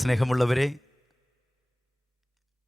സ്നേഹമുള്ളവരെ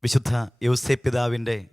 വിശുദ്ധ യൗസേ പിതാവിന്റെ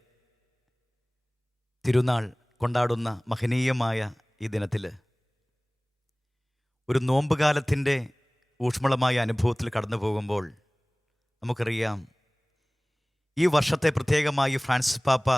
തിരുനാൾ കൊണ്ടാടുന്ന മഹനീയമായ ഈ ദിനത്തിൽ ഒരു നോമ്പുകാലത്തിന്റെ ഊഷ്മളമായ അനുഭവത്തിൽ കടന്നു പോകുമ്പോൾ നമുക്കറിയാം ഈ വർഷത്തെ പ്രത്യേകമായി ഫ്രാൻസിസ് പാപ്പ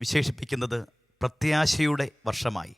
വിശേഷിപ്പിക്കുന്നത് പ്രത്യാശയുടെ വർഷമായി.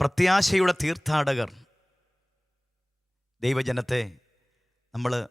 പ്രത്യാശയുടെ തീർത്ഥാടകർ ദൈവജനത്തെ നമ്മൾ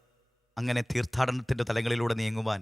അങ്ങനെ തീർത്ഥാടനത്തിന്റെ തലങ്ങളിലൂടെ നീങ്ങുവാൻ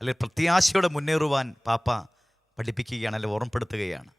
അല്ലെങ്കിൽ പ്രത്യാശയോടെ മുന്നേറുവാൻ പാപ്പ പഠിപ്പിക്കുകയാണ് അല്ലെങ്കിൽ ഓർമ്മപ്പെടുത്തുകയാണ്.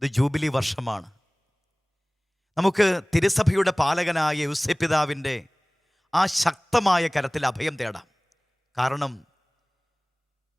ഇത് ജൂബിലി വർഷമാണ്. നമുക്ക് തിരുസഭയുടെ പാലകനായ യുസെപിതാവിന്റെ ആ ശക്തമായ കരത്തിൽ അഭയം തേടാം. കാരണം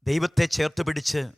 ദൈവത്തെ ചേർത്ത് പിടിച്ച്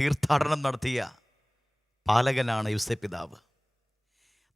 തീർത്ഥാടനം നടത്തിയ പാലകനാണ് യുസെപിതാവ്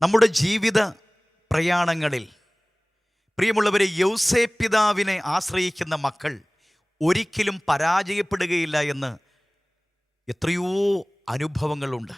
നമ്മുടെ ജീവിത പ്രയാണങ്ങളിൽ. പ്രിയമുള്ളവരെ യൗസേ പിതാവിനെ ആശ്രയിക്കുന്ന മക്കൾ ഒരിക്കലും പരാജയപ്പെടുകയില്ല എന്ന് എത്രയോ അനുഭവങ്ങളുണ്ട്.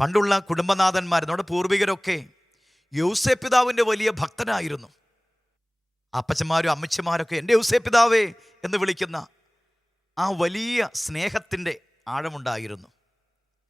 പണ്ടുള്ള കുടുംബനാഥന്മാർ നമ്മുടെ പൂർവികരൊക്കെ യൗസേ പിതാവിന്റെ വലിയ ഭക്തനായിരുന്നു. അപ്പച്ചന്മാരും അമ്മച്ചമാരൊക്കെ എന്റെ യൗസേ പിതാവേ എന്ന് വിളിക്കുന്ന ആ വലിയ സ്നേഹത്തിന്റെ ആഴമുണ്ടായിരുന്നു.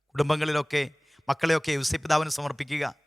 കുടുംബങ്ങളിലൊക്കെ മക്കളെയൊക്കെ യൗസേ പിതാവിന് സമർപ്പിക്കുക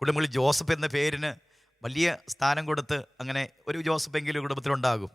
കുടുംബങ്ങളിൽ ജോസഫ് എന്ന പേരിന് വലിയ സ്ഥാനം കൊടുത്ത് അങ്ങനെ ഒരു ജോസഫ് എങ്കിലും കുടുംബത്തിലുണ്ടാകും.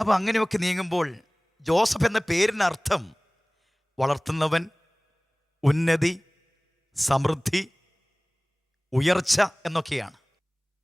അപ്പോൾ അങ്ങനെയൊക്കെ നീങ്ങുമ്പോൾ ജോസഫ് എന്ന പേരിനർത്ഥം വളർത്തുന്നവൻ ഉന്നതി സമൃദ്ധി ഉയർച്ച എന്നൊക്കെയാണ്.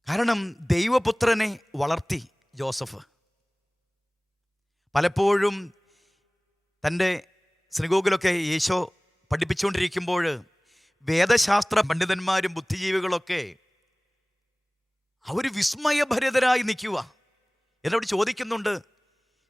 കാരണം ദൈവപുത്രനെ വളർത്തി ജോസഫ്. പലപ്പോഴും തന്റെ സിനഗോഗിലൊക്കെ യേശോ പഠിപ്പിച്ചുകൊണ്ടിരിക്കുമ്പോൾ വേദശാസ്ത്ര പണ്ഡിതന്മാരും ബുദ്ധിജീവികളൊക്കെ അവർ വിസ്മയഭരിതരായി നിൽക്കുക. എന്നോട് ചോദിക്കുന്നുണ്ട്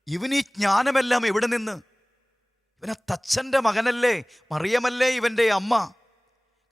ഇവന് ഈ ജ്ഞാനമെല്ലാം എവിടെ നിന്ന്? ഇവനെ തച്ചന്റെ മകനല്ലേ മറിയമല്ലേ ഇവന്റെ അമ്മ?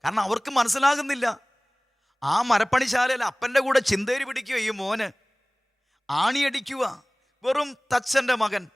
കാരണം അവർക്ക് മനസ്സിലാകുന്നില്ല. ആ മരപ്പണിശാലയിൽ അപ്പന്റെ കൂടെ ചിന്തേരി പിടിക്കുക ഈ മോന് ആണിയടിക്കുക വെറും തച്ചന്റെ മകൻ.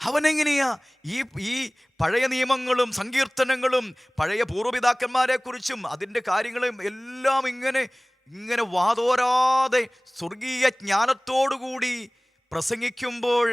അവനെങ്ങനെയാ? ഈ ഈ പഴയ നിയമങ്ങളും സങ്കീർത്തനങ്ങളും പഴയ പൂർവപിതാക്കന്മാരെ കുറിച്ചും അതിന്റെ കാര്യങ്ങളും എല്ലാം ഇങ്ങനെ ഇങ്ങനെ വാതോരാതെ സ്വർഗീയ ജ്ഞാനത്തോടുകൂടി പ്രസംഗിക്കുമ്പോൾ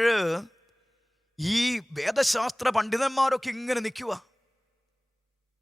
ഈ വേദശാസ്ത്ര പണ്ഡിതന്മാരൊക്കെ ഇങ്ങനെ നിൽക്കുക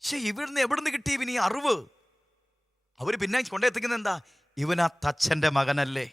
പക്ഷെ ഇവിടുന്ന് എവിടുന്ന് കിട്ടി ഇവന് ഈ അറിവ്? അവർ പിന്നെ കൊണ്ടെത്തിക്കുന്നത് എന്താ? ഇവൻ ആ തച്ഛന്റെ മകനല്ലേ.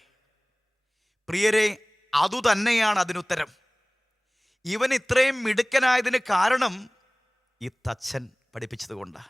പ്രിയരെ അതുതന്നെയാണ് അതിനുത്തരം. ഇവൻ ഇത്രയും മിടുക്കനായതിന് കാരണം ഈ തച്ചൻ പഠിപ്പിച്ചത് കൊണ്ടാ.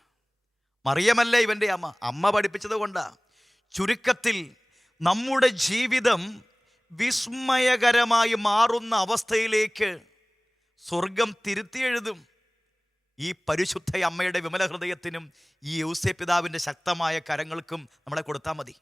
മറിയമല്ല ഇവന്റെ അമ്മ അമ്മ പഠിപ്പിച്ചത് കൊണ്ടാ. ചുരുക്കത്തിൽ നമ്മുടെ ജീവിതം വിസ്മയകരമായി മാറുന്ന അവസ്ഥയിലേക്ക് സ്വർഗം തിരുത്തി എഴുതും. ഈ പരിശുദ്ധ അമ്മയുടെ വിമല ഹൃദയത്തിനും ഈ യൗസേ പിതാവിന്റെ ശക്തമായ കരങ്ങൾക്കും നമ്മളെ കൊടുത്താൽ മതി.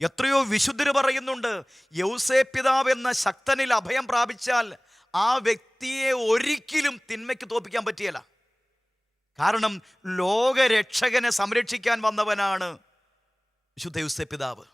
എത്രയോ വിശുദ്ധർ പറയുന്നുണ്ട് യൗസേ പിതാവ് എന്ന ശക്തനിൽ അഭയം പ്രാപിച്ചാൽ ആ വ്യക്തിയെ ഒരിക്കലും തിന്മയ്ക്ക് തോപ്പിക്കാൻ പറ്റിയല്ല. കാരണം ലോകരക്ഷകനെ സംരക്ഷിക്കാൻ വന്നവനാണ് വിശുദ്ധ യൗസേ പിതാവ്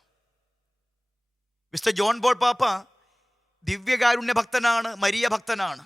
മിസ്റ്റർ ജോൺ ബോൾ പാപ്പ ദിവ്യകാരുണ്യ ഭക്തനാണ് മരിയ ഭക്തനാണ്.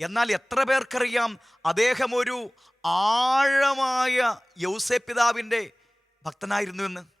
എന്നാൽ എത്ര പേർക്കറിയാം അദ്ദേഹം ഒരു ആഴമായ യൗസേ പിതാവിന്റെ ഭക്തനായിരുന്നു എന്ന്?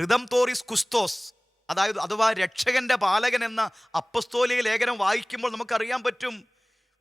റിതം തോറിസ് കുസ്തോസ്. അതായത് അഥവാ രക്ഷകന്റെ പാലകൻ എന്ന അപ്പസ്തോലിക ലേഖനം വായിക്കുമ്പോൾ നമുക്കറിയാൻ പറ്റും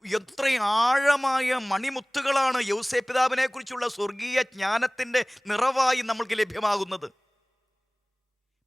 എത്ര ആഴമായ മണിമുത്തുകളാണ് യൗസേ പിതാവിനെ കുറിച്ചുള്ള സ്വർഗീയ ജ്ഞാനത്തിന്റെ നിറവായി നമ്മൾക്ക് ലഭ്യമാകുന്നത്.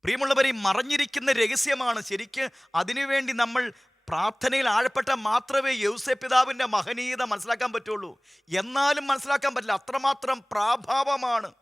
പ്രിയമുള്ളവരെ മറഞ്ഞിരിക്കുന്ന രഹസ്യമാണ് ശരിക്ക് അതിനുവേണ്ടി നമ്മൾ പ്രാർത്ഥനയിൽ ആഴപ്പെട്ട മാത്രമേ യൗസേ പിതാവിന്റെ മഹനീയത മനസ്സിലാക്കാൻ പറ്റുള്ളൂ. എന്നാലും മനസ്സിലാക്കാൻ പറ്റില്ല. അത്രമാത്രം പ്രാഭാവമാണ്.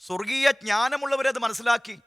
സ്വർഗീയ അത് മനസ്സിലാക്കി.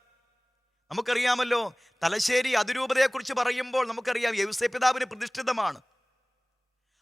നമുക്കറിയാമല്ലോ തലശ്ശേരി അതിരൂപതയെക്കുറിച്ച് പറയുമ്പോൾ നമുക്കറിയാം യൗസേ പിതാവിന് പ്രതിഷ്ഠിതമാണ്.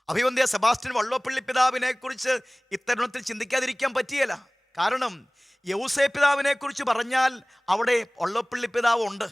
അഭിവന്ധ്യ സെബാസ്റ്റ്യൻ വള്ളോപ്പള്ളി പിതാവിനെ കുറിച്ച് ഇത്തരുണത്തിൽ ചിന്തിക്കാതിരിക്കാൻ പറ്റിയല്ല. കാരണം യൗസേ പിതാവിനെ കുറിച്ച് പറഞ്ഞാൽ അവിടെ വള്ളോപ്പള്ളി പിതാവ് ഉണ്ട്.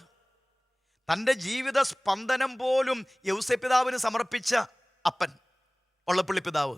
തന്റെ ജീവിത സ്പന്ദനം പോലും യൗസേ പിതാവിന് സമർപ്പിച്ച അപ്പൻ വള്ളപ്പള്ളി പിതാവ്.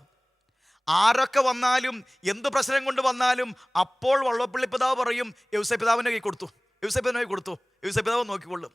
ആരൊക്കെ വന്നാലും എന്ത് പ്രശ്നം കൊണ്ട് വന്നാലും അപ്പോൾ വള്ളപ്പള്ളി പിതാവ് പറയും യൗസൈ പിതാവിന്റെ കൈ കൊടുത്തു. യൗസൈ പിതാവിനെ കൈ കൊടുത്തു. യൗസൈ പിതാവ് നോക്കിക്കൊള്ളും.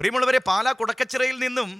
പ്രിയമുള്ളവരെ പാലാ കുടക്കച്ചിറയിൽ നിന്നും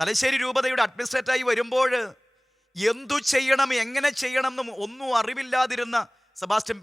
തലശ്ശേരി രൂപതയുടെ അഡ്മിനിസ്ട്രേറ്ററായി വരുമ്പോൾ എന്തു ചെയ്യണം എങ്ങനെ ചെയ്യണം എന്നും ഒന്നും അറിവില്ലാതിരുന്ന സെബാസ്റ്റ്യൻ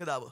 പിതാവ്.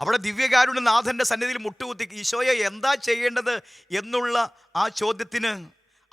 അവിടെ ദിവ്യകാരുണ്യ നാഥന്റെ സന്നിധിയിൽ മുട്ടുകുത്തി ഈശോയെ എന്താ ചെയ്യേണ്ടത്? എന്നുള്ള ആ ചോദ്യത്തിന്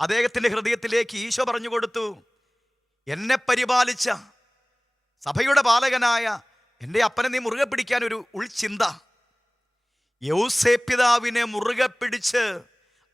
അദ്ദേഹത്തിന്റെ ഹൃദയത്തിലേക്ക് ഈശോ പറഞ്ഞു കൊടുത്തു എന്നെ പരിപാലിച്ച സഭയുടെ പാലകനായ എന്റെ അപ്പനെ നീ മുറുകെ പിടിക്കാൻ ഒരു ഉൾചിന്ത യൗസേ പിതാവിനെ മുറുകെ പിടിച്ച്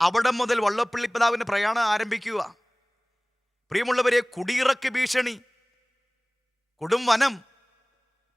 അവിടെ മുതൽ വള്ളപ്പള്ളി പിതാവിന്റെ പ്രയാണം ആരംഭിക്കുക. പ്രിയമുള്ളവരെ കുടിയിറക്ക് ഭീഷണി. കൊടും വനം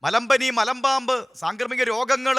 മലമ്പനി മലമ്പാമ്പ് സാംക്രമിക രോഗങ്ങൾ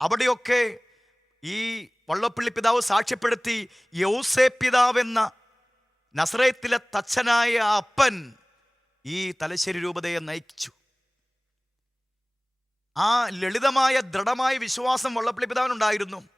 അവിടെയൊക്കെ ഈ വള്ളപ്പള്ളി പിതാവ് സാക്ഷ്യപ്പെടുത്തി യൗസേ പിതാവെന്ന നസ്രയത്തിലെ തച്ചനായ അപ്പൻ ഈ തലശ്ശേരി രൂപതയെ നയിച്ചു. ആ ലളിതമായ ദൃഢമായ വിശ്വാസം വള്ളപ്പള്ളി പിതാവിനുണ്ടായിരുന്നു.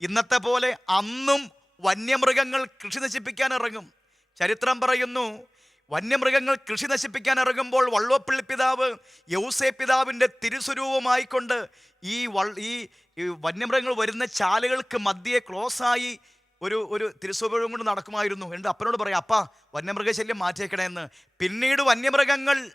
ഇന്നത്തെ പോലെ അന്നും വന്യമൃഗങ്ങൾ കൃഷി നശിപ്പിക്കാൻ ഇറങ്ങും. ചരിത്രം പറയുന്നു വന്യമൃഗങ്ങൾ കൃഷി നശിപ്പിക്കാൻ ഇറങ്ങുമ്പോൾ വള്ളപ്പള്ളി പിതാവ് യൗസേ പിതാവിന്റെ തിരുസ്വരൂപമായിക്കൊണ്ട് ഈ വൾ ഈ ഈ വന്യമൃഗങ്ങൾ വരുന്ന ചാലുകൾക്ക് മധ്യേ ക്ലോസായി ഒരു ഒരു തിരുസ്വരൂപം കൊണ്ട് നടക്കുമായിരുന്നു എന്റെ അപ്പനോട് പറയാം അപ്പ വന്യമൃഗശല്യം മാറ്റിയേക്കണേ എന്ന്. പിന്നീട് വന്യമൃഗങ്ങൾ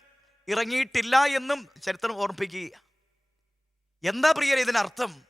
ഇറങ്ങിയിട്ടില്ല എന്നും ചരിത്രം ഓർമ്മിപ്പിക്കുക എന്താ പ്രിയർ ഇതിനർത്ഥം?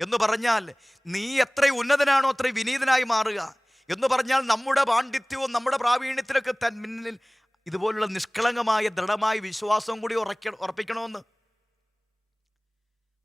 എന്ന് പറഞ്ഞാൽ നീ എത്ര ഉന്നതനാണോ അത്ര വിനീതനായി മാറുക. എന്ന് പറഞ്ഞാൽ നമ്മുടെ പാണ്ഡിത്യവും നമ്മുടെ പ്രാവീണ്യത്തിലൊക്കെ തൻ മുന്നിൽ ഇതുപോലുള്ള നിഷ്കളങ്കമായ ദൃഢമായ വിശ്വാസവും കൂടി ഉറക്ക ഉറപ്പിക്കണമെന്ന്.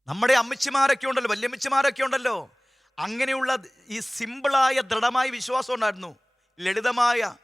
നമ്മുടെ അമ്മച്ചിമാരൊക്കെ ഉണ്ടല്ലോ വല്യമ്മച്ചിമാരൊക്കെ ഉണ്ടല്ലോ. അങ്ങനെയുള്ള ഈ സിമ്പിളായ ദൃഢമായ വിശ്വാസം ഉണ്ടായിരുന്നു. ലളിതമായ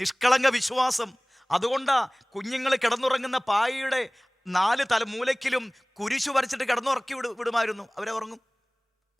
നിഷ്കളങ്ക വിശ്വാസം. അതുകൊണ്ടാ കുഞ്ഞുങ്ങൾ കിടന്നുറങ്ങുന്ന പായയുടെ നാല് തലമൂലയ്ക്കിലും കുരിശു വരച്ചിട്ട് കിടന്നുറക്കി വിടു വിടുമായിരുന്നു. അവരെ ഉറങ്ങും.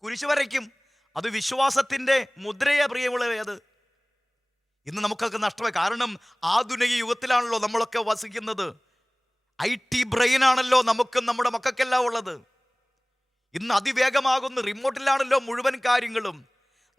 കുരിശു വരയ്ക്കും. അത് വിശ്വാസത്തിന്റെ മുദ്രയെ പ്രിയമുള്ളവേ അത്. ഇന്ന് നമുക്കൊക്കെ നഷ്ടമായി. കാരണം ആധുനിക യുഗത്തിലാണല്ലോ നമ്മളൊക്കെ വസിക്കുന്നത്. ഐ ടി ബ്രെയിൻ ആണല്ലോ നമുക്കും നമ്മുടെ മക്കൾക്കെല്ലാം ഉള്ളത്. ഇന്ന് അതിവേഗമാകുന്ന റിമോട്ടിലാണല്ലോ മുഴുവൻ കാര്യങ്ങളും.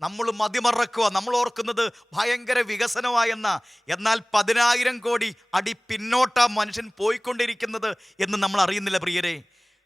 നമ്മൾ മതിമറക്കുക. നമ്മൾ ഓർക്കുന്നത് ഭയങ്കര വികസനമായെന്ന എന്നാൽ പതിനായിരം കോടി അടി പിന്നോട്ട മനുഷ്യൻ പോയിക്കൊണ്ടിരിക്കുന്നത് എന്ന് നമ്മൾ അറിയുന്നില്ല പ്രിയരെ.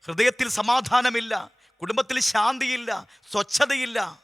ഹൃദയത്തിൽ സമാധാനമില്ല കുടുംബത്തിൽ ശാന്തിയില്ല സ്വച്ഛതയില്ല.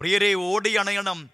പ്രിയരെ ഓടിയണയണം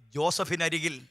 ജോസഫിനരികിൽ.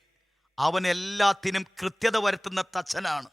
അവൻ എല്ലാത്തിനും കൃത്യത വരുത്തുന്ന തച്ചനാണ്.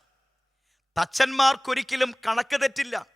തച്ചന്മാർക്കൊരിക്കലും കണക്ക് തെറ്റില്ല.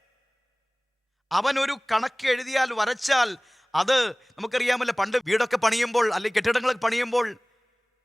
അവൻ ഒരു കണക്ക് എഴുതിയാൽ വരച്ചാൽ അത് നമുക്കറിയാമല്ലോ പണ്ട് വീടൊക്കെ പണിയുമ്പോൾ അല്ലെങ്കിൽ കെട്ടിടങ്ങളൊക്കെ പണിയുമ്പോൾ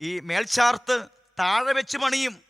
ഈ മേൽച്ചാർത്ത് താഴെ വെച്ച് പണിയും.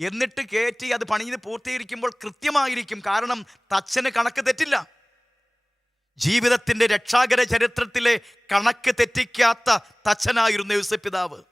എന്നിട്ട് കയറ്റി അത് പണിഞ്ഞ് പൂർത്തീകരിക്കുമ്പോൾ കൃത്യമായിരിക്കും. കാരണം തച്ചന് കണക്ക് തെറ്റില്ല. ജീവിതത്തിന്റെ രക്ഷാകര ചരിത്രത്തിലെ കണക്ക് തെറ്റിക്കാത്ത തച്ചനായിരുന്നു പിതാവ്.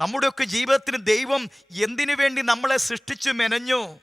നമ്മുടെയൊക്കെ ജീവിതത്തിന് ദൈവം എന്തിനു വേണ്ടി നമ്മളെ സൃഷ്ടിച്ചു മെനഞ്ഞോ?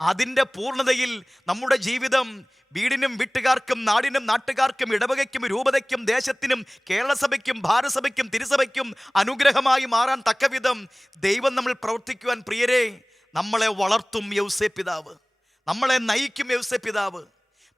അതിന്റെ പൂർണതയിൽ നമ്മുടെ ജീവിതം വീടിനും വീട്ടുകാർക്കും നാടിനും നാട്ടുകാർക്കും ഇടവകയ്ക്കും രൂപതയ്ക്കും ദേശത്തിനും കേരളസഭയ്ക്കും ഭാരതസഭയ്ക്കും തിരുസഭയ്ക്കും അനുഗ്രഹമായി മാറാൻ തക്കവിധം ദൈവം നമ്മൾ പ്രവർത്തിക്കുവാൻ പ്രിയരെ നമ്മളെ വളർത്തും യൗസേ പിതാവ്. നമ്മളെ നയിക്കും യൗസേ പിതാവ്.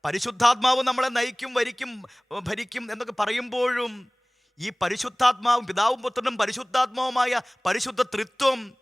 പരിശുദ്ധാത്മാവ് നമ്മളെ നയിക്കും വരിക്കും ഭരിക്കും എന്നൊക്കെ പറയുമ്പോഴും ഈ പരിശുദ്ധാത്മാവും പിതാവും പുത്രനും പരിശുദ്ധാത്മാവുമായ പരിശുദ്ധ തൃത്വം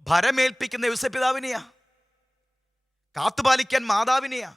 ഭരമേൽപ്പിക്കുന്ന യൗസേ പിതാവിനെയാ. കാത്തുപാലിക്കാൻ മാതാവിനെയാ.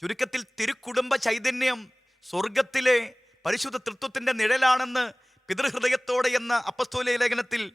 ചുരുക്കത്തിൽ തിരുക്കുടുംബ ചൈതന്യം സ്വർഗത്തിലെ പരിശുദ്ധ തൃത്വത്തിന്റെ നിഴലാണെന്ന് പിതൃഹൃദയത്തോടെ എന്ന അപ്പസ്തോലിക ലേഖനത്തിൽ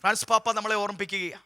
ഫ്രാൻസ് പാപ്പ നമ്മളെ ഓർമ്മിപ്പിക്കുകയാണ്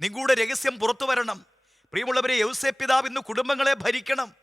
നിഗൂഢ രഹസ്യം പുറത്തു വരണം. പ്രിയമുള്ളവരെ യൗസേ പിതാവ് ഇന്ന് കുടുംബങ്ങളെ ഭരിക്കണം.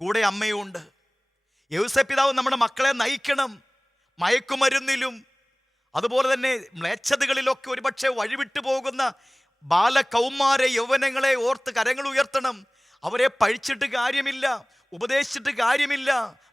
കൂടെ അമ്മയുണ്ട് യൗസേ പിതാവ് നമ്മുടെ മക്കളെ നയിക്കണം. മയക്കുമരുന്നിലും അതുപോലെ തന്നെ മ്ലേച്ഛതകളിലൊക്കെ ഒരുപക്ഷെ വഴിവിട്ടു പോകുന്ന ബാലകൗമാര യൗവനങ്ങളെ ഓർത്ത് കരങ്ങൾ ഉയർത്തണം. അവരെ പഴിച്ചിട്ട് കാര്യമില്ല ഉപദേശിച്ചിട്ട് കാര്യമില്ല.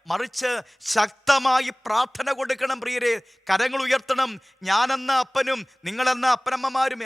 മറിച്ച് ശക്തമായി പ്രാർത്ഥന കൊടുക്കണം പ്രിയരെ. കരങ്ങൾ ഉയർത്തണം. ഞാനെന്ന അപ്പനും നിങ്ങളെന്ന അപ്പനമ്മമാരും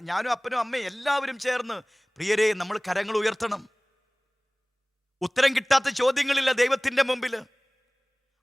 ഞാനും അപ്പനും അമ്മയും എല്ലാവരും ചേർന്ന് പ്രിയരെ നമ്മൾ കരങ്ങൾ ഉയർത്തണം. ഉത്തരം കിട്ടാത്ത ചോദ്യങ്ങളില്ല ദൈവത്തിന്റെ മുമ്പിൽ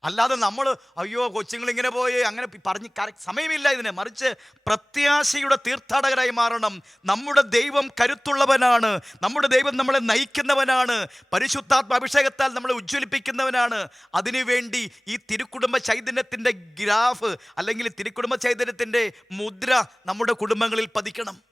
അല്ലാതെ നമ്മൾ അയ്യോ കൊച്ചുങ്ങൾ ഇങ്ങനെ പോയി അങ്ങനെ പറഞ്ഞ് സമയമില്ല ഇതിന്. മറിച്ച് പ്രത്യാശയുടെ തീർത്ഥാടകരായി മാറണം. നമ്മുടെ ദൈവം കരുത്തുള്ളവനാണ്. നമ്മുടെ ദൈവം നമ്മളെ നയിക്കുന്നവനാണ്. പരിശുദ്ധാത്മ അഭിഷേകത്താൽ നമ്മളെ ഉജ്ജ്വലിപ്പിക്കുന്നവനാണ്. അതിനുവേണ്ടി ഈ തിരുക്കുടുംബ ചൈതന്യത്തിന്റെ ഗ്രാഫ് അല്ലെങ്കിൽ തിരുക്കുടുംബ ചൈതന്യത്തിന്റെ മുദ്ര നമ്മുടെ കുടുംബങ്ങളിൽ പതിക്കണം.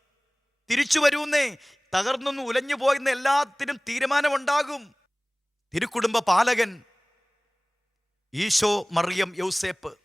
തിരിച്ചു വരൂന്നേ തകർന്നൊന്ന് ഉലഞ്ഞു പോയെന്ന് എല്ലാത്തിനും തീരുമാനമുണ്ടാകും. തിരുക്കുടുംബ പാലകൻ ഈശോ മറിയം യൗസേപ്പ്.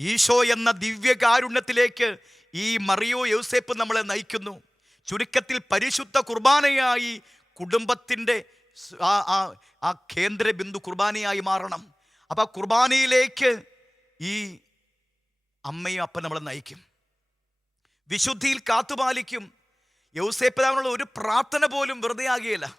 ഈശോ എന്ന ദിവ്യകാരുണ്യത്തിലേക്ക് ഈ മറിയോ യൗസേപ്പ് നമ്മളെ നയിക്കുന്നു. ചുരുക്കത്തിൽ പരിശുദ്ധ കുർബാനയായി കുടുംബത്തിന്റെ ആ ആ- കേന്ദ്ര ബിന്ദു കുർബാനയായി മാറണം. അപ്പോൾ ആ കുർബാനയിലേക്ക് ഈ അമ്മയും അപ്പൻ നമ്മളെ നയിക്കും. വിശുദ്ധിയിൽ കാത്തുപാലിക്കും. യൗസേപ്പിതാവിനുള്ള ഒരു പ്രാർത്ഥന പോലും വെറുതെ ആകുകയില്ല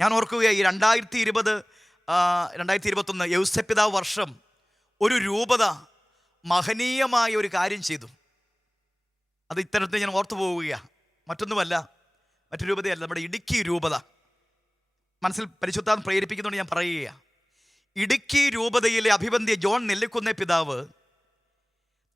ഞാൻ ഓർക്കുക ഈ രണ്ടായിരത്തി ഇരുപത് രണ്ടായിരത്തി ഇരുപത്തൊന്ന് യൗസപ്യത വർഷം ഒരു രൂപത മഹനീയമായ ഒരു കാര്യം ചെയ്തു. അത് ഇത്തരത്തിൽ ഞാൻ ഓർത്തു പോവുകയാണ് മറ്റൊന്നുമല്ല മറ്റു രൂപതയല്ല നമ്മുടെ ഇടുക്കി രൂപത. മനസ്സിൽ പരിശുദ്ധാൻ പ്രേരിപ്പിക്കുന്നുണ്ട് ഞാൻ പറയുകയാണ് ഇടുക്കി രൂപതയിലെ അഭിബന്ധിയ ജോൺ നെല്ലിക്കുന്ന പിതാവ്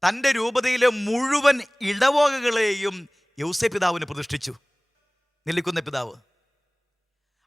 തന്റെ രൂപതയിലെ മുഴുവൻ ഇടവകകളെയും യൗസെ പിതാവിന് പ്രതിഷ്ഠിച്ചു. നെല്ലിക്കുന്ന പിതാവ്.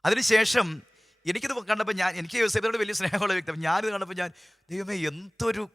അതിനുശേഷം എനിക്കിത് കണ്ടപ്പോൾ ഞാൻ എനിക്ക് യോസേപ്പിനോട് വലിയ സ്നേഹമുള്ള വ്യക്തി. ഞാനിത് കണ്ടപ്പോൾ ഞാൻ ദൈവമേ എന്തൊരു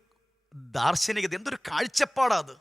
ദാർശനികത എന്തൊരു കാഴ്ചപ്പാടാ അത്.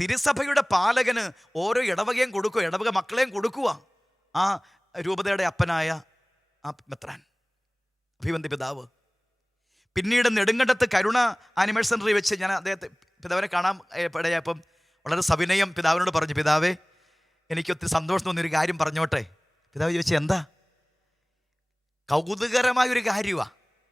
തിരുസഭയുടെ പാലകന് ഓരോ ഇടവകയും കൊടുക്കുക ഇടവക മക്കളെയും കൊടുക്കുക. ആ രൂപതയുടെ അപ്പനായ ആ മെത്രാൻ അഭിവന്തി പിതാവ്. പിന്നീട് നെടുങ്കണ്ടത്ത് കരുണ ആനിമേഷൻ സെന്ററിൽ വെച്ച് ഞാൻ അദ്ദേഹത്തെ പിതാവിനെ കാണാൻ ഇടയായപ്പം വളരെ സവിനയം പിതാവിനോട് പറഞ്ഞു പിതാവേ എനിക്ക് ഒത്തിരി സന്തോഷം തോന്നിയൊരു കാര്യം പറഞ്ഞോട്ടെ. പിതാവ് ചോദിച്ചു എന്താ? കൗതുകരമായ ഒരു കാര്യമാണ്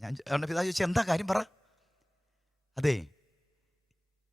ഞാൻ അവന്റെ പിതാവ് ചോദിച്ചാൽ എന്താ കാര്യം പറ. അതെ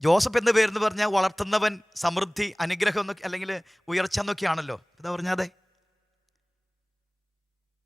ജോസഫ് എന്ന പേരെന്ന് പറഞ്ഞാൽ വളർത്തുന്നവൻ സമൃദ്ധി അനുഗ്രഹം എന്നൊക്കെ അല്ലെങ്കിൽ ഉയർച്ച എന്നൊക്കെയാണല്ലോ. പിതാവ് പറഞ്ഞാൽ അതെ.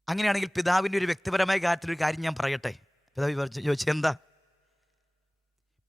അങ്ങനെയാണെങ്കിൽ പിതാവിന്റെ ഒരു വ്യക്തിപരമായ കാര്യത്തിലൊരു കാര്യം ഞാൻ പറയട്ടെ. പിതാവ് ചോദിച്ചത് ചോദിച്ചു എന്താ?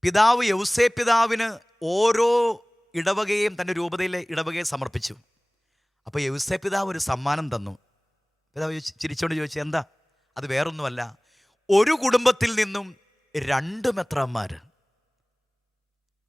പിതാവ് യൗസേ പിതാവിന് ഓരോ ഇടവകയും തന്റെ രൂപതയിലെ ഇടവകയെ സമർപ്പിച്ചു. അപ്പോൾ യൗസേ പിതാവ് ഒരു സമ്മാനം തന്നു. പിതാവ് ചിരിച്ചോണ്ട് ചോദിച്ചു എന്താ? അത് വേറൊന്നുമല്ല. ഒരു കുടുംബത്തിൽ നിന്നും രണ്ട് മെത്രാന്മാർ.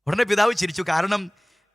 ഉടനെ പിതാവ് ചിരിച്ചു. കാരണം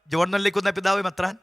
ജോൺ നെല്ലിക്കുന്ന പിതാവ് മെത്രാൻ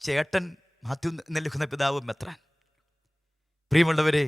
ചേട്ടൻ മാത്യു നെല്ലിക്കുന്ന പിതാവ് മെത്രാൻ. പ്രിയമുള്ളവരെ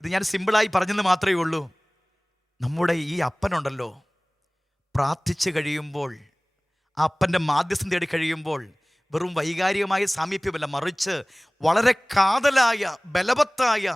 ഇത് ഞാൻ സിമ്പിളായി പറഞ്ഞെന്ന് മാത്രമേ ഉള്ളൂ. നമ്മുടെ ഈ അപ്പനുണ്ടല്ലോ. പ്രാർത്ഥിച്ചു കഴിയുമ്പോൾ ആ അപ്പന്റെ മാധ്യസ്ഥം തേടി കഴിയുമ്പോൾ വെറും വൈകാരികമായ സാമീപ്യമല്ല മറിച്ച് വളരെ കാതലായ ബലവത്തായ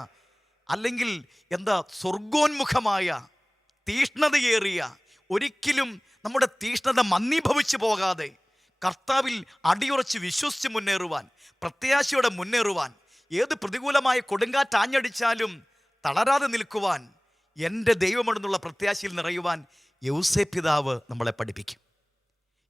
അല്ലെങ്കിൽ എന്താ സ്വർഗോന്മുഖമായ തീഷ്ണതയേറിയ ഒരിക്കലും നമ്മുടെ തീഷ്ണത മന്ദീഭവിച്ചു പോകാതെ കർത്താവിൽ അടിയുറച്ച് വിശ്വസിച്ച് മുന്നേറുവാൻ പ്രത്യാശയോടെ മുന്നേറുവാൻ ഏത് പ്രതികൂലമായ കൊടുങ്കാറ്റ് ആഞ്ഞടിച്ചാലും തളരാതെ നിൽക്കുവാൻ എന്റെ ദൈവമെന്നുള്ള പ്രത്യാശയിൽ നിറയുവാൻ യൗസേ പിതാവ് നമ്മളെ പഠിപ്പിക്കും.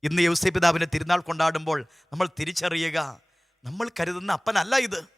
ഇന്ന് യൗസേ പിതാവിന്റെ തിരുനാൾ കൊണ്ടാടുമ്പോൾ നമ്മൾ തിരിച്ചറിയുക നമ്മൾ കരുതുന്ന അപ്പനല്ല ഇത്.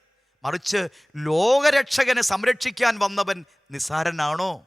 മറിച്ച് ലോകരക്ഷകനെ സംരക്ഷിക്കാൻ വന്നവൻ നിസാരനാണോ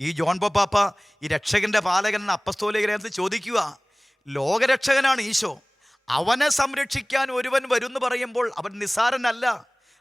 ഈ ജോൺ പൊപ്പാപ്പ ഈ രക്ഷകന്റെ പാലകൻ എന്ന അപ്പസ്തോലികരത്തിൽ ചോദിക്കുക? ലോകരക്ഷകനാണ് ഈശോ. അവനെ സംരക്ഷിക്കാൻ ഒരുവൻ വരുമെന്ന് പറയുമ്പോൾ അവൻ നിസാരനല്ല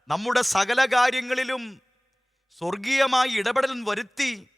നമ്മുടെ സകല കാര്യങ്ങളിലും സ്വർഗീയമായി ഇടപെടൽ വരുത്തി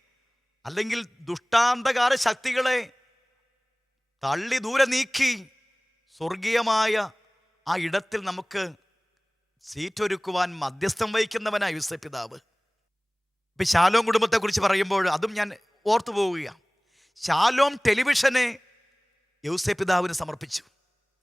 അല്ലെങ്കിൽ ദുഷ്ടാന്തകാര ശക്തികളെ തള്ളി ദൂരെ നീക്കി. സ്വർഗീയമായ ആ ഇടത്തിൽ നമുക്ക് സീറ്റൊരുക്കുവാൻ മധ്യസ്ഥം വഹിക്കുന്നവനായി യൂസഫ് പിതാവ്. ഇപ്പം ശാലോം കുടുംബത്തെക്കുറിച്ച് പറയുമ്പോൾ അതും ഞാൻ ഓർത്തു പോവുകയാണ്. ശാലോം ടെലിവിഷനെ യൗസേ പിതാവിന് സമർപ്പിച്ചു.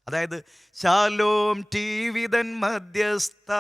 അതായത് ശാലോം ടി വിതൻ മധ്യസ്ഥ.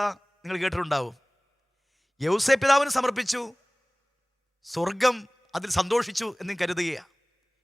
നിങ്ങൾ കേട്ടിട്ടുണ്ടാവും. യൗസേ പിതാവിന് സമർപ്പിച്ചു. സ്വർഗം അതിൽ സന്തോഷിച്ചു എന്ന് കരുതുകയാണ്.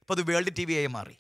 ഇപ്പം അത് വേൾഡ് ടി വി ആയി മാറി.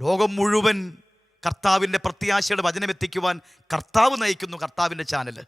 ലോകം മുഴുവൻ കർത്താവിന്റെ പ്രത്യാശയുടെ വചനം എത്തിക്കുവാൻ കർത്താവ് നയിക്കുന്നു കർത്താവിന്റെ ചാനൽ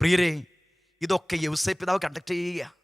പ്രിയരെ ഇതൊക്കെ യൗസേ പിതാവ് കണ്ടക്ട് ചെയ്യുക.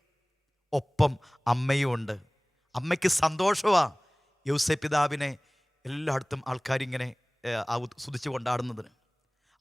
ഒപ്പം അമ്മയും ഉണ്ട്. അമ്മയ്ക്ക് സന്തോഷമാണ് യൗസേ പിതാവിനെ എല്ലായിടത്തും ആൾക്കാരിങ്ങനെ സ്തുതിച്ച് കൊണ്ടാടുന്നതിന്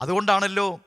അതുകൊണ്ടാണല്ലോ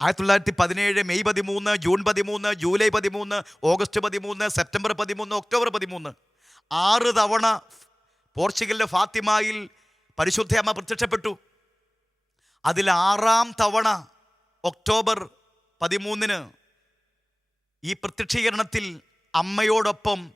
ആയിരത്തി തൊള്ളായിരത്തി പതിനേഴ് മെയ് പതിമൂന്ന് ജൂൺ പതിമൂന്ന് ജൂലൈ പതിമൂന്ന് ഓഗസ്റ്റ് പതിമൂന്ന് സെപ്റ്റംബർ പതിമൂന്ന് ഒക്ടോബർ പതിമൂന്ന് ആറ് തവണ പോർച്ചുഗലിലെ ഫാത്തിമയിൽ പരിശുദ്ധ അമ്മ പ്രത്യക്ഷപ്പെട്ടു. അതിൽ ആറാം തവണ ഒക്ടോബർ പതിമൂന്നിന് ഈ പ്രത്യക്ഷീകരണത്തിൽ അമ്മയോടൊപ്പം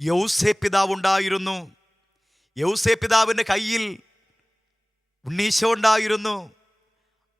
യൗസേ പിതാവ് ഉണ്ടായിരുന്നു. യൗസേ പിതാവിന്റെ കയ്യിൽ ഉണ്ണീശോ ഉണ്ടായിരുന്നു.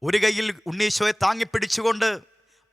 ഒരു കയ്യിൽ ഉണ്ണീശോയെ താങ്ങിപ്പിടിച്ചുകൊണ്ട്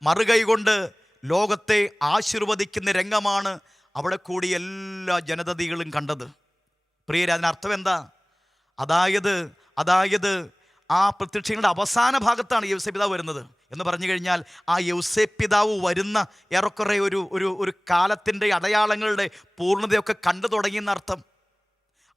മറുകൈ കൊണ്ട് ലോകത്തെ ആശീർവദിക്കുന്ന രംഗമാണ് അവിടെ കൂടി എല്ലാ ജനതകളും കണ്ടത്. പ്രിയരെ അതിനർത്ഥം എന്താ? അതായത് അതായത് ആ പ്രത്യക്ഷങ്ങളുടെ അവസാന ഭാഗത്താണ് യൗസേ പിതാവ് വരുന്നത്. എന്ന് പറഞ്ഞു കഴിഞ്ഞാൽ ആ യൗസേ പിതാവ് വരുന്ന ഏറെക്കുറെ ഒരു ഒരു ഒരു കാലത്തിന്റെ അടയാളങ്ങളുടെ പൂർണതയൊക്കെ കണ്ടു തുടങ്ങിയെന്ന അർത്ഥം.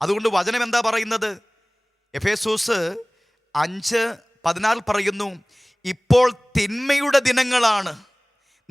അതുകൊണ്ട് വചനം എന്താ പറയുന്നത്? എഫേസൂസ് അഞ്ച് പതിനാറിൽ പറയുന്നു ഇപ്പോൾ തിന്മയുടെ ദിനങ്ങളാണ്.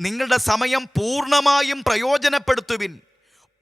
നിങ്ങളുടെ സമയം പൂർണമായും പ്രയോജനപ്പെടുത്തുവിൻ.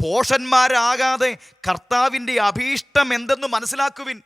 പോഷന്മാരാകാതെ കർത്താവിന്റെ അഭീഷ്ടം എന്തെന്ന് മനസ്സിലാക്കുവിൻ.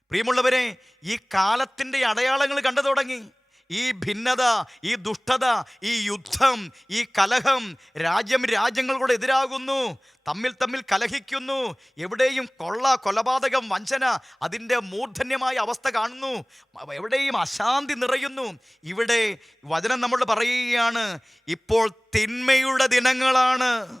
പ്രിയമുള്ളവരെ ഈ കാലത്തിന്റെ അടയാളങ്ങൾ കണ്ടു തുടങ്ങി. ഈ ഭിന്നത ഈ ദുഷ്ടത ഈ യുദ്ധം ഈ കലഹം രാജ്യം രാജ്യങ്ങളോട് എതിരാകുന്നു തമ്മിൽ തമ്മിൽ കലഹിക്കുന്നു എവിടെയും കൊള്ള കൊലപാതകം വഞ്ചന അതിന്റെ മൂർധന്യമായ അവസ്ഥ കാണുന്നു എവിടെയും അശാന്തി നിറയുന്നു. ഇവിടെ വചനം നമ്മൾ പറയുകയാണ് ഇപ്പോൾ തിന്മയുടെ ദിനങ്ങളാണ്.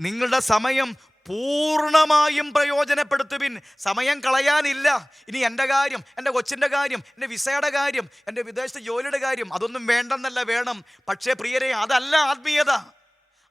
നിങ്ങളുടെ സമയം പൂർണമായും പ്രയോജനപ്പെടുത്തുവിൻ. സമയം കളയാനില്ല. ഇനി എന്റെ കാര്യം എന്റെ കൊച്ചിന്റെ കാര്യം എന്റെ വിസയുടെ കാര്യം എന്റെ വിദേശത്ത് ജോലിയുടെ കാര്യം അതൊന്നും വേണ്ടെന്നല്ല വേണം. പക്ഷേ പ്രിയരെ അതല്ല ആത്മീയത.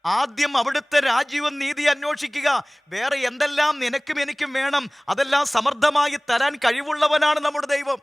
ആദ്യം അവിടുത്തെ രാജ്യവും നീതി അന്വേഷിക്കുക. വേറെ എന്തെല്ലാം നിനക്കും എനിക്കും വേണം അതെല്ലാം സമർത്ഥമായി തരാൻ കഴിവുള്ളവനാണ് നമ്മുടെ ദൈവം.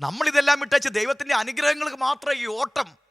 നമ്മളിതെല്ലാം വിട്ടച്ച് ദൈവത്തിന്റെ അനുഗ്രഹങ്ങൾക്ക് മാത്രം ഈ ഓട്ടം.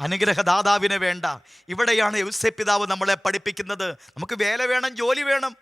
അനുഗ്രഹദാതാവിനെ വേണ്ട. ഇവിടെയാണ് യൗസെ പിതാവ് നമ്മളെ പഠിപ്പിക്കുന്നത്. നമുക്ക് വേല വേണം ജോലി വേണം.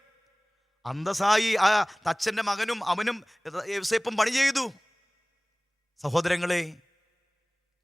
അന്തസായി ആ തച്ചന്റെ മകനും അവനും യൗസേപ്പും പണി ചെയ്തു. സഹോദരങ്ങളെ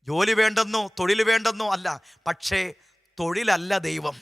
ജോലി വേണ്ടെന്നോ തൊഴിൽ വേണ്ടെന്നോ അല്ല പക്ഷേ തൊഴിലല്ല ദൈവം.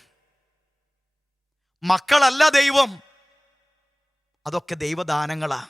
മക്കളല്ല ദൈവം. അതൊക്കെ ദൈവദാനങ്ങളാ.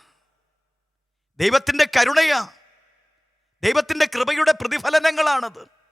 ദൈവത്തിന്റെ കരുണയാ. ദൈവത്തിന്റെ കൃപയുടെ പ്രതിഫലനങ്ങളാണത്.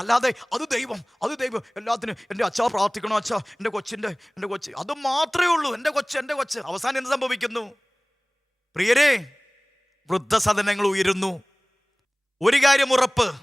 അല്ലാതെ അത് ദൈവം അത് ദൈവം. എല്ലാത്തിനും എന്റെ അച്ഛാ പ്രാർത്ഥിക്കണം അച്ഛാ? എന്റെ കൊച്ചിന്റെ എന്റെ കൊച്ച്. അത് മാത്രമേ ഉള്ളൂ. എന്റെ കൊച്ച് എന്റെ കൊച്ച്. അവസാനം എന്ത് സംഭവിക്കുന്നു? പ്രിയരെ വൃദ്ധസദനങ്ങൾ ഉയരുന്നു. ഒരു കാര്യം ഉറപ്പ്.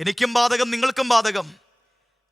എനിക്കും ബാധകം നിങ്ങൾക്കും ബാധകം.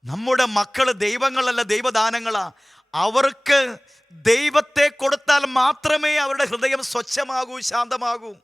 നമ്മുടെ മക്കൾ ദൈവങ്ങളല്ല ദൈവദാനങ്ങളാ. അവർക്ക് ദൈവത്തെ കൊടുത്താൽ മാത്രമേ അവരുടെ ഹൃദയം സ്വച്ഛമാകൂ ശാന്തമാകൂ.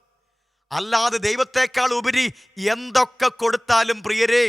അല്ലാതെ ദൈവത്തെക്കാൾ ഉപരി എന്തൊക്കെ കൊടുത്താലും പ്രിയരെ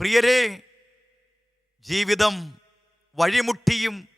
പ്രിയരെ ജീവിതം വഴിമുട്ടിയും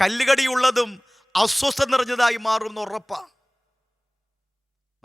കല്ലുകടിയുള്ളതും അസ്വസ്ഥ നിറഞ്ഞതായി മാറുന്ന ഉറപ്പാ.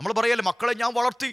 നമ്മൾ പറയല്ലേ മക്കളെ ഞാൻ വളർത്തി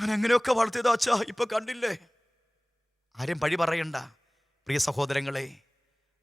ഞാൻ എങ്ങനെയൊക്കെ വളർത്തിയതാ അച്ഛാ ഇപ്പൊ കണ്ടില്ലേ? ആരും പഴി പറയണ്ട. പ്രിയ സഹോദരങ്ങളെ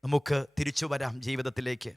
നമുക്ക് തിരിച്ചു വരാം ജീവിതത്തിലേക്ക്.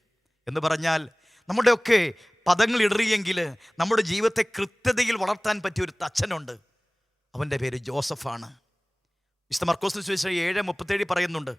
എന്ന് പറഞ്ഞാൽ നമ്മുടെയൊക്കെ പദങ്ങൾ ഇടറിയെങ്കിൽ നമ്മുടെ ജീവിതത്തെ കൃത്യതയിൽ വളർത്താൻ പറ്റിയ ഒരു തച്ചനുണ്ട്. അവന്റെ പേര് ജോസഫാണ്. വിശുദ്ധ മർക്കോസിന് സുവിശേഷം ഏഴ് മുപ്പത്തേഴ് പറയുന്നുണ്ട്.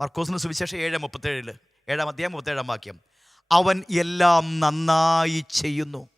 മർക്കോസിന് സുവിശേഷം ഏഴ് മുപ്പത്തേഴിൽ ഏഴാം അധ്യായം മുപ്പത്തേഴാം വാക്യം. അവൻ എല്ലാം നന്നായി ചെയ്യുന്നു.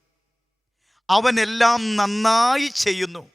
അവൻ എല്ലാം നന്നായി ചെയ്യുന്നു.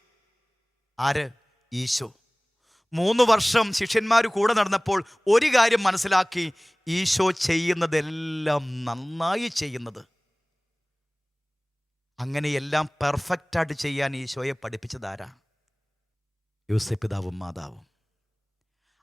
ആര്? ഈശോ. മൂന്ന് വർഷം ശിഷ്യന്മാർ കൂടെ നടന്നപ്പോൾ ഒരു കാര്യം മനസ്സിലാക്കി ഈശോ ചെയ്യുന്നതെല്ലാം നന്നായി ചെയ്യുന്നത്. അങ്ങനെ എല്ലാം പെർഫെക്റ്റായിട്ട് ചെയ്യാൻ ഈശോയെ പഠിപ്പിച്ചതാരാ? യൂസഫ് പിതാവും മാതാവും.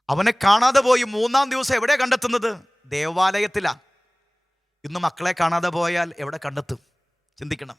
അവനെ കാണാതെ പോയി മൂന്നാം ദിവസം എവിടെ കണ്ടെത്തുന്നത്? ദേവാലയത്തിലാ. ഇന്ന് മക്കളെ കാണാതെ പോയാൽ എവിടെ കണ്ടെത്തും? ചിന്തിക്കണം.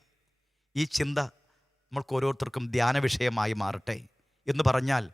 ഈ ചിന്ത നമ്മൾക്ക് ഓരോരുത്തർക്കും ധ്യാന വിഷയമായി മാറട്ടെ എന്ന് പറഞ്ഞാൽ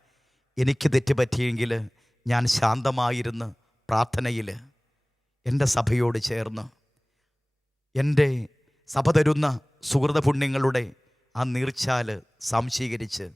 എനിക്ക് തെറ്റുപറ്റിയെങ്കിൽ ഞാൻ ശാന്തമായിരുന്ന് പ്രാർത്ഥനയിൽ എന്റെ സഭയോട് ചേർന്ന് എന്റെ സഭ തരുന്ന സുഹൃത പുണ്യങ്ങളുടെ ആ നീർച്ചാൽ സംശീകരിച്ച്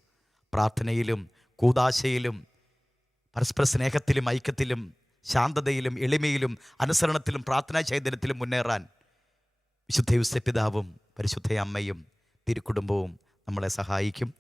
പ്രാർത്ഥനയിലും കൂതാശയിലും പരസ്പര സ്നേഹത്തിലും ഐക്യത്തിലും ശാന്തതയിലും എളിമയിലും അനുസരണത്തിലും പ്രാർത്ഥനാ ചൈതന്യത്തിലും മുന്നേറാൻ വിശുദ്ധ യുസപിതാവും പരിശുദ്ധ അമ്മയും തിരുക്കുടുംബവും നമ്മളെ സഹായിക്കും.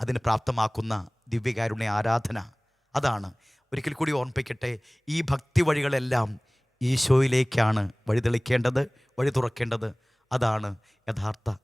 അതിന് പ്രാപ്തമാക്കുന്ന ദിവ്യകാരുണ്യ ആരാധന അതാണ്. ഒരിക്കൽ കൂടി ഓർമ്മിപ്പിക്കട്ടെ ഈ ഭക്തി വഴികളെല്ലാം ഈശോയിലേക്കാണ് വഴിതെളിക്കേണ്ടത് വഴി തുറക്കേണ്ടത്. അതാണ് യഥാർത്ഥ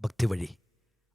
ഭക്തി വഴി.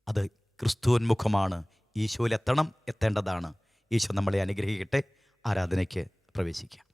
അത് ക്രിസ്തുവന്മുഖമാണ്. ഈശോയിലെത്തണം എത്തേണ്ടതാണ്. ഈശോ നമ്മളെ അനുഗ്രഹിക്കട്ടെ. ആരാധനയ്ക്ക് പ്രവേശിക്കാം.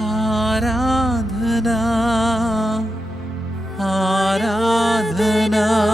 ആരാധന ആരാധന ആരാധന.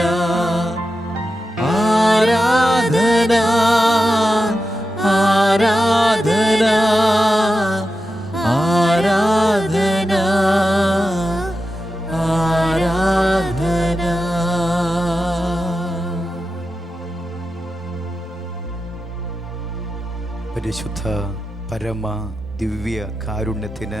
കാരുണ്യത്തിന്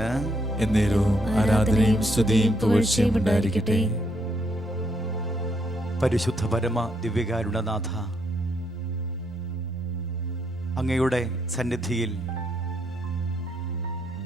എന്നേരവും ആരാധനയും സ്തുതിയും പുകഴ്ചയും ഉണ്ടായിരിക്കട്ടെ. പരിശുദ്ധ പരമ ദിവ്യകാരുണനാഥ അങ്ങയുടെ സന്നിധിയിൽ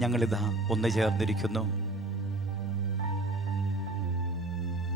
ഞങ്ങളിതാ ഒന്ന് ചേർന്നിരിക്കുന്നു.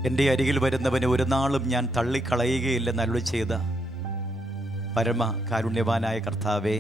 എന്റെ അരികിൽ വരുന്നവന് ഒരു നാളും ഞാൻ തള്ളിക്കളയുകയില്ലെന്ന് അരുളി ചെയ്ത പരമ കാരുണ്യവാനായ കർത്താവേ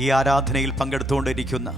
ഈ ആരാധനയിൽ പങ്കെടുത്തുകൊണ്ടിരിക്കുന്ന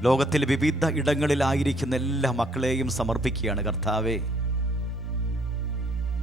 ലോകത്തിലെ വിവിധ ഇടങ്ങളിലായിരിക്കുന്ന എല്ലാ മക്കളെയും സമർപ്പിക്കുകയാണ് കർത്താവേ.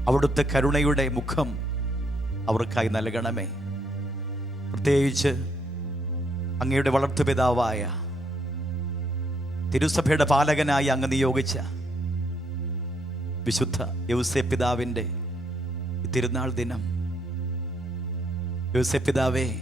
അവിടുത്തെ കരുണയുടെ മുഖം അവർക്കായി നൽകണമേ. പ്രത്യേകിച്ച് അങ്ങയുടെ വളർത്തുപിതാവായ തിരുസഭയുടെ പാലകനായി അങ്ങ് നിയോഗിച്ച വിശുദ്ധ യൗസെ പിതാവിന്റെ തിരുനാൾ ദിനം. യൗസെ പിതാവേ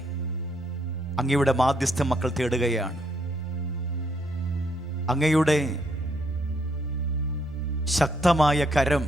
അങ്ങയുടെ മാധ്യസ്ഥ മക്കൾ തേടുകയാണ്. അങ്ങയുടെ ശക്തമായ കരം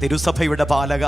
തിരുസഭയുടെ പാലക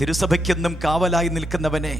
തിരുസഭയ്ക്കെന്നും കാവലായി നിൽക്കുന്നവനെ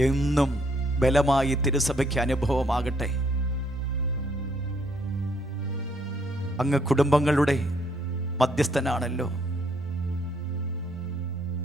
എന്നും ബലമായി തിരുസഭയ്ക്ക് അനുഭവമാകട്ടെ. അങ്ങ് കുടുംബങ്ങളുടെ മധ്യസ്ഥനാണല്ലോ.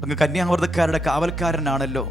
അങ്ങ് കന്യാമൃതക്കാരുടെ കാവൽക്കാരനാണല്ലോ.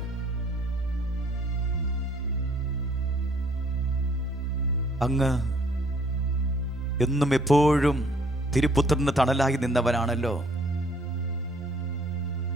അങ്ങ് എന്നും എപ്പോഴും തിരുപുത്രന് തണലായി നിന്നവനാണല്ലോ.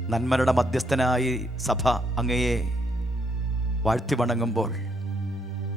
നന്മരുടെ മധ്യസ്ഥനായി സഭ അങ്ങയെ വാഴ്ത്തി വണങ്ങുമ്പോൾ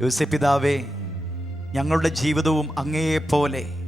യോസപിതാവേ ഞങ്ങളുടെ ജീവിതവും അങ്ങയെപ്പോലെ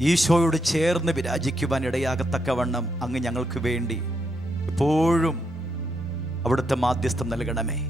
ഈശോയോട് ചേർന്ന് വിരാജിക്കുവാൻ ഇടയാകത്തക്കവണ്ണം അങ്ങ് ഞങ്ങൾക്ക് വേണ്ടി എപ്പോഴും അവിടുത്തെ മാധ്യസ്ഥം നൽകണമേ.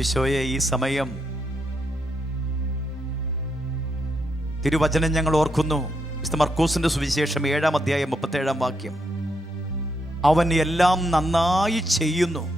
ഈശോയെ ഈ സമയം തിരുവചനം ഞങ്ങൾ ഓർക്കുന്നു. മിസ്റ്റർ മർക്കൂസിന്റെ സുവിശേഷം ഏഴാം അധ്യായം മുപ്പത്തേഴാം വാക്യം. അവൻ എല്ലാം നന്നായി ചെയ്യുന്നു.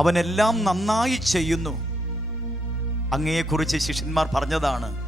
അവനെല്ലാം നന്നായി ചെയ്യുന്നു. അങ്ങയെക്കുറിച്ച് ശിഷ്യന്മാർ പറഞ്ഞതാണ്.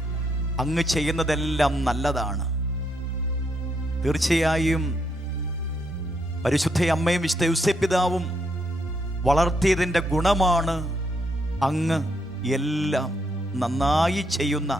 അങ്ങ് ചെയ്യുന്നതെല്ലാം നല്ലതാണ്. തീർച്ചയായും പരിശുദ്ധ അമ്മയും വിശുദ്ധ യുസപിതാവും വളർത്തിയതിന്റെ ഗുണമാണ് അങ്ങ് എല്ലാം നന്നായി ചെയ്യുന്ന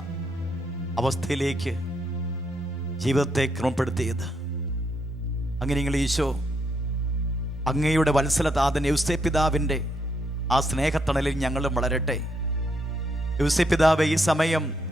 അവസ്ഥയിലേക്ക് ജീവിതത്തെ ക്രമപ്പെടുത്തിയത്. അങ്ങനെ നിങ്ങൾ ഈശോ അങ്ങയുടെ വത്സലതാതൻ യൗസേപിതാവിന്റെ ആ സ്നേഹത്തണലിൽ ഞങ്ങളും വളരട്ടെ. യൗസേപിതാവ് ഈ സമയം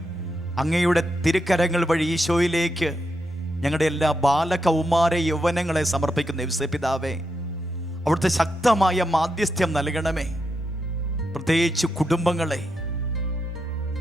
അങ്ങയുടെ തിരുക്കരങ്ങൾ വഴി ഈശോയിലേക്ക് ഞങ്ങളുടെ എല്ലാ ബാലകൗമാര യൗവനങ്ങളെ സമർപ്പിക്കുന്ന യുസപിതാവേ അവിടുത്തെ ശക്തമായ മാധ്യസ്ഥ്യം നൽകണമേ. പ്രത്യേകിച്ച് കുടുംബങ്ങളെ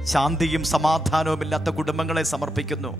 ശാന്തിയും സമാധാനവും ഇല്ലാത്ത കുടുംബങ്ങളെ സമർപ്പിക്കുന്നു.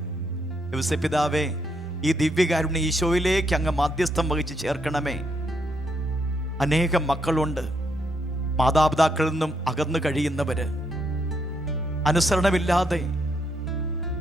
യുസപിതാവേ ഈ ദിവ്യകാരുണ്യ ഈശോയിലേക്ക് അങ്ങ് മാധ്യസ്ഥം വഹിച്ച് ചേർക്കണമേ. അനേകം മക്കളുണ്ട് മാതാപിതാക്കളിൽ നിന്നും അകന്നു കഴിയുന്നവര്. അനുസരണമില്ലാതെ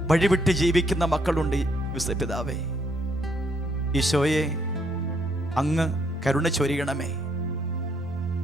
വഴിവിട്ട് ജീവിക്കുന്ന മക്കളുണ്ട് വിശ്വപിതാവേ ഈശോയെ അങ്ങ് കരുണ ചൊരിയണമേ.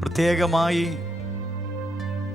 പ്രത്യേകമായി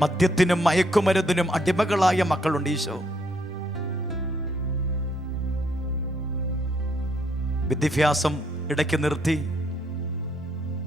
മദ്യത്തിനും മയക്കുമരുന്നിനും അടിമകളായ മക്കളുണ്ട് ഈശോ. വിദ്യാഭ്യാസം ഇടയ്ക്ക് നിർത്തി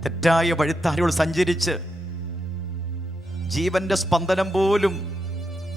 തെറ്റായ വഴിത്താരകൾ സഞ്ചരിച്ച് ജീവന്റെ സ്പന്ദനം പോലും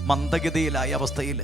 മന്ദഗതിയിലായ അവസ്ഥയിൽ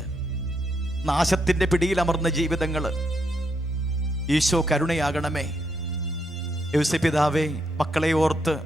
നാശത്തിന്റെ പിടിയിലമർന്ന ജീവിതങ്ങൾ. ഈശോ കരുണയാകണമേ. യൗസപിതാവേ മക്കളെ ഓർത്ത്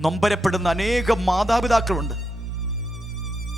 നൊമ്പരപ്പെടുന്ന അനേകം മാതാപിതാക്കളുണ്ട്.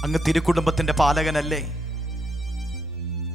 അങ്ങ് തിരുക്കുടുംബത്തിന്റെ പാലകനല്ലേ?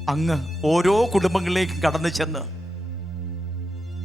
അങ്ങ് ഓരോ കുടുംബങ്ങളിലേക്കും കടന്നു ചെന്ന്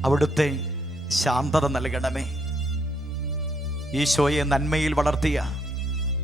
അവിടുത്തെ ശാന്തത നൽകണമേ. ഈശോയെ നന്മയിൽ വളർത്തിയ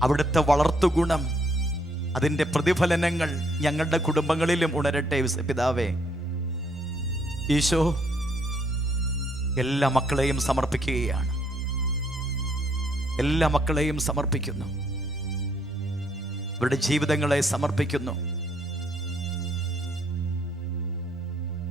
അവിടുത്തെ വളർത്തുഗുണം അതിന്റെ പ്രതിഫലനങ്ങൾ ഞങ്ങളുടെ കുടുംബങ്ങളിലും ഉണരട്ടെ പിതാവേ. ഈശോ എല്ലാ മക്കളെയും സമർപ്പിക്കുകയാണ്. എല്ലാ മക്കളെയും സമർപ്പിക്കുന്നു. അവരുടെ ജീവിതങ്ങളെ സമർപ്പിക്കുന്നു.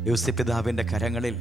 യൂസിപിതാവിന്റെ കരങ്ങളിൽ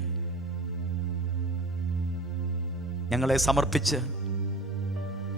ഞങ്ങളെ സമർപ്പിച്ച്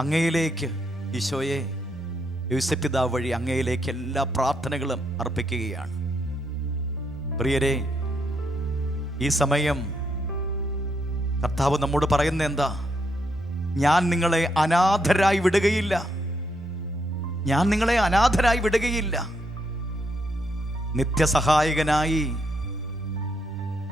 അങ്ങയിലേക്ക് ഈശോയെ യൂസപിതാവ് വഴി അങ്ങയിലേക്ക് എല്ലാ പ്രാർത്ഥനകളും അർപ്പിക്കുകയാണ്. പ്രിയരെ ഈ സമയം കർത്താവ് നമ്മോട് പറയുന്ന എന്താ? ഞാൻ നിങ്ങളെ അനാഥരായി വിടുകയില്ല. ഞാൻ നിങ്ങളെ അനാഥരായി വിടുകയില്ല. നിത്യസഹായകനായി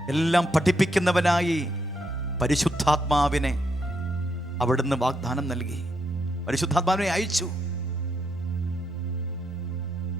എല്ലാം പഠിപ്പിക്കുന്നവനായി പരിശുദ്ധാത്മാവിനെ അവിടുന്ന് വാഗ്ദാനം നൽകി. പരിശുദ്ധാത്മാവിനെ അയച്ചു.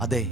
അതെ.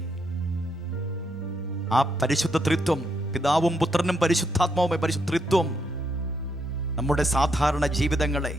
ആ പരിശുദ്ധ ത്രിത്വം പിതാവും പുത്രനും പരിശുദ്ധാത്മാവുമായ പരിശുദ്ധ ത്രിത്വം നമ്മുടെ സാധാരണ ജീവിതങ്ങളെ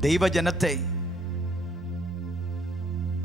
ദൈവജനത്തെ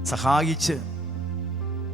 സഹായിച്ച്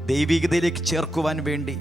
ദൈവികതയിലേക്ക് ചേർക്കുവാൻ വേണ്ടി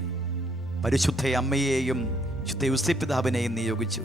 പരിശുദ്ധ അമ്മയെയും വിശുദ്ധ യുസ്തിപിതാവിനെയും നിയോഗിച്ചു.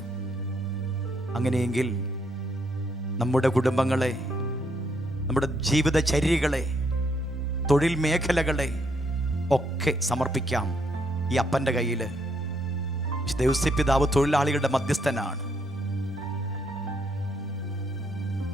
അങ്ങനെയെങ്കിൽ നമ്മുടെ കുടുംബങ്ങളെ നമ്മുടെ ജീവിതചര്യകളെ തൊഴിൽ മേഖലകളെ ഒക്കെ സമർപ്പിക്കാം ഈ അപ്പന്റെ കയ്യിൽ വിശുദ്ധ തൊഴിലാളികളുടെ മധ്യസ്ഥനാണ്.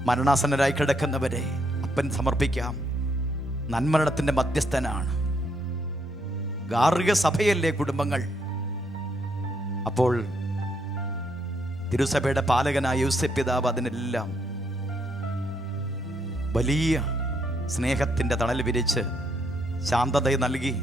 മരണാസന്നരായി കിടക്കുന്നവരെ അപ്പൻ സമർപ്പിക്കാം. നന്മരണത്തിന്റെ മധ്യസ്ഥനാണ്. ഗാർഹിക സഭയല്ലേ കുടുംബങ്ങൾ? അപ്പോൾ തിരുസഭയുടെ പാലകനായ യൂസഫ് അതിനെല്ലാം വലിയ സ്നേഹത്തിന്റെ തണൽ വിരിച്ച് ശാന്തത നൽകി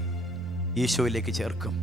ഈശോയിലേക്ക് ചേർക്കും.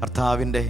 കർത്താവിന്റെ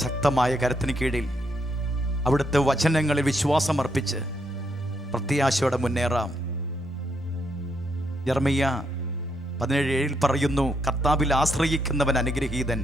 ശക്തമായ കരത്തിന് കീഴിൽ അവിടുത്തെ വചനങ്ങളിൽ വിശ്വാസമർപ്പിച്ച് പ്രത്യാശയോടെ മുന്നേറാം. ജർമിയ പതിനേഴ് ഏഴിൽ പറയുന്നു കർത്താവിൽ ആശ്രയിക്കുന്നവൻ അനുഗ്രഹീതൻ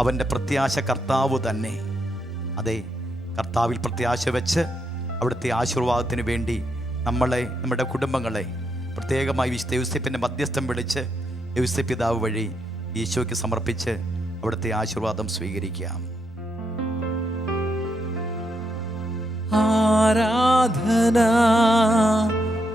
അവന്റെ പ്രത്യാശ കർത്താവ് തന്നെ. അതെ കർത്താവിൽ പ്രത്യാശ വെച്ച് അവിടുത്തെ ആശീർവാദത്തിന് വേണ്ടി നമ്മളെ നമ്മുടെ കുടുംബങ്ങളെ പ്രത്യേകമായി വിശുദ്ധ യൂസഫിന്റെ മധ്യസ്ഥം വിളിച്ച് യൂസഫ് പിതാവ് വഴി ഈശോയ്ക്ക് സമർപ്പിച്ച് അവിടുത്തെ ആശീർവാദം സ്വീകരിക്കാം. ആരാധന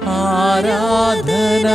ആരാധന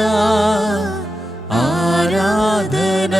ആരാധന.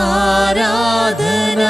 ആരാധന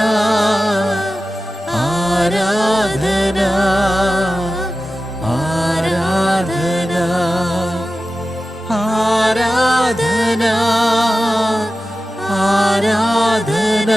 ആരാധന ആരാധന ആരാധന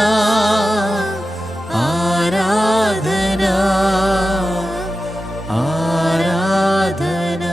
ആരാധന ആരാധന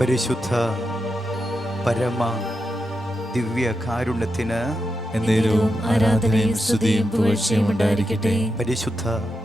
പരിശുദ്ധ പരമ ദിവ്യ കാരുണ്യത്തിന് എന്നേരവും ആരാധനയും സ്തുതിയും പുകഴ്ചയും ഉണ്ടായിരിക്കട്ടെ. പരിശുദ്ധ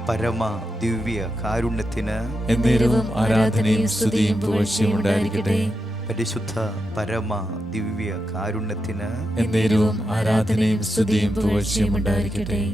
പരമ ദിവ്യ കാരുണ്യത്തിന് എന്നേരവും ആരാധനയും സ്തുതിയും പുകഴ്ചയും ഉണ്ടായിരിക്കട്ടെ. പരിശുദ്ധ പരമ ദിവ്യ കാരുണ്യത്തിന് എന്നേരവും ആരാധനയും സ്തുതിയും പുകഴ്ചയും ഉണ്ടായിരിക്കട്ടെ.